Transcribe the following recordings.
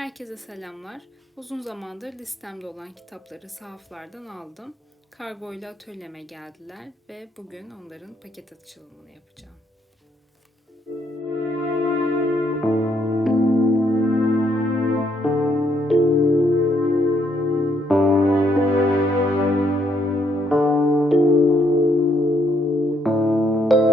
Herkese selamlar. Uzun zamandır listemde olan kitapları sahaflardan aldım. Kargo ile atölyeme geldiler ve bugün onların paket açılımını yapacağım.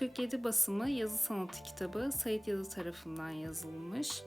...1947 basımı yazı sanatı kitabı Sait Yadı tarafından yazılmış.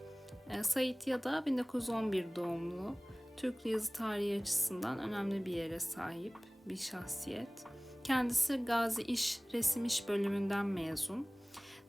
E, Sait Yada 1911 doğumlu. Türk yazı tarihi açısından önemli bir yere sahip bir şahsiyet. Kendisi Gazi İş Resim İş bölümünden mezun.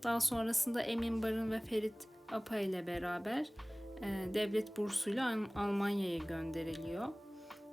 Daha sonrasında Emin Barın ve Ferit Apa ile beraber e, devlet bursuyla Almanya'ya gönderiliyor.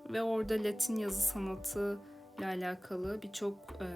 Ve orada Latin yazı sanatı ile alakalı birçok e,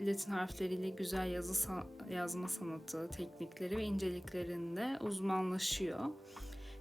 Latin harfleriyle güzel yazı yazma sanatı, teknikleri ve inceliklerinde uzmanlaşıyor.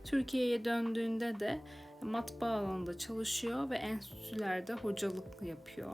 Türkiye'ye döndüğünde de matbaa alanında çalışıyor ve enstitülerde hocalık yapıyor.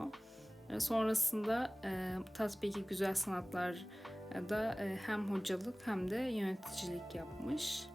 E, sonrasında e, Tatbiki Güzel Sanatlar da e, hem hocalık hem de yöneticilik yapmış.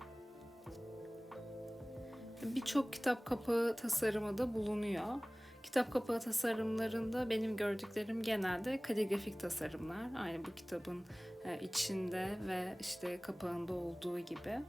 Birçok kitap kapağı tasarımı da bulunuyor. Kitap kapağı tasarımlarında benim gördüklerim genelde kaligrafik tasarımlar. Aynı bu kitabın içinde ve işte kapağında olduğu gibi.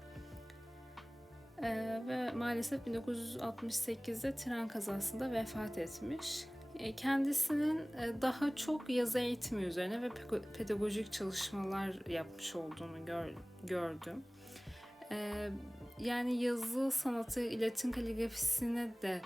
Ee, ve maalesef 1968'de tren kazasında vefat etmiş. E, kendisinin e, daha çok yazı eğitimi üzerine ve pedagojik çalışmalar yapmış olduğunu gör, gördüm. E, yani yazı sanatı, iletim kaligrafisine de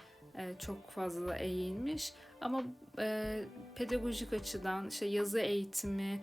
çok fazla eğilmiş. Ama pedagojik açıdan işte yazı eğitimi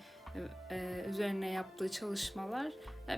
üzerine yaptığı çalışmalar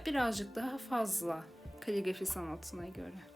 birazcık daha fazla kaligrafi sanatına göre.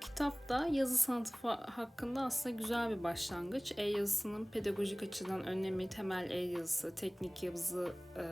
Kitapta yazı sanatı hakkında aslında güzel bir başlangıç. E-yazısının pedagojik açıdan önemi, temel e-yazısı, teknik yazı e,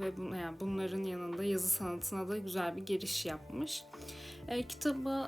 ve bun, yani bunların yanında yazı sanatına da güzel bir giriş yapmış. E, kitabı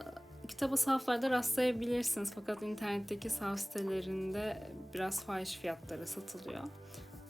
kitaba sahaflarda rastlayabilirsiniz fakat internetteki sahaf sitelerinde biraz fahiş fiyatlara satılıyor.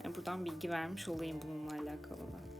Yani buradan bilgi vermiş olayım bununla alakalı da.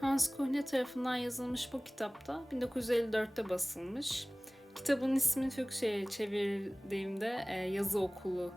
Hans Kuhne tarafından yazılmış bu kitapta 1954'te basılmış. Kitabın ismini Türkçe'ye çevirdiğimde e, yazı okulu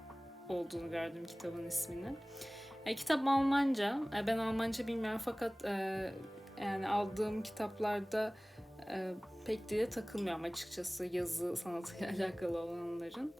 olduğunu gördüm kitabın ismini. E, kitap Almanca. E, ben Almanca bilmiyorum fakat yani aldığım kitaplarda e, pek dile takılmıyorum açıkçası yazı sanatıyla alakalı olanların.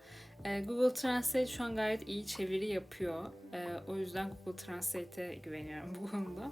E, Google Translate şu an gayet iyi çeviri yapıyor. E, o yüzden Google Translate'e güveniyorum bu konuda.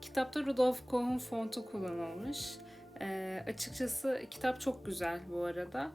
Kitapta Rudolf Koch'un fontu kullanılmış. E, açıkçası kitap çok güzel bu arada.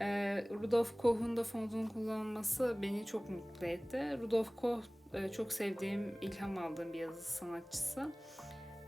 E, Rudolf Koch'un da fontunu kullanılması beni çok mutlu etti. Rudolf Koch e, çok sevdiğim, ilham aldığım bir yazı sanatçısı.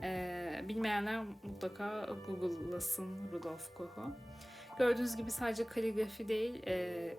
E, bilmeyenler mutlaka Google'lasın Rudolf Koch'u. Gördüğünüz gibi sadece kaligrafi değil, e,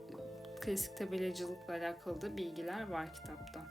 klasik tabelacılıkla alakalı da bilgiler var kitapta.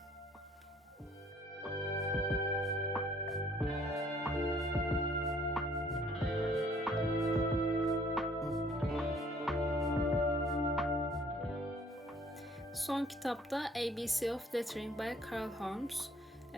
Son kitapta ABC of Lettering by Carl Holmes.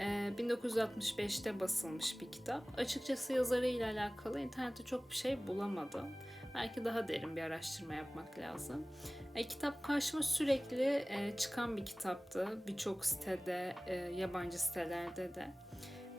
Ee, 1965'te basılmış bir kitap. Açıkçası yazarıyla alakalı internette çok bir şey bulamadım. Belki daha derin bir araştırma yapmak lazım. E, kitap karşıma sürekli e, çıkan bir kitaptı. Birçok sitede, e, yabancı sitelerde de.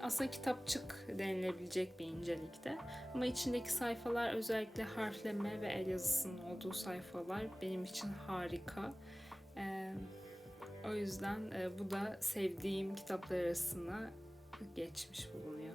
Aslında kitapçık denilebilecek bir incelikte. Ama içindeki sayfalar özellikle harfleme ve el yazısının olduğu sayfalar benim için harika. E, o yüzden e, bu da sevdiğim kitaplar arasına geçmiş bulunuyor.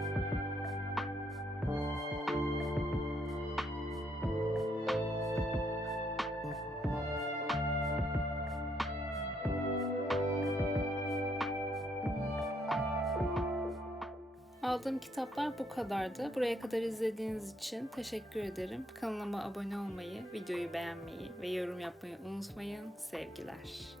Aldığım kitaplar bu kadardı. Buraya kadar izlediğiniz için teşekkür ederim. Kanalıma abone olmayı, videoyu beğenmeyi ve yorum yapmayı unutmayın. Sevgiler.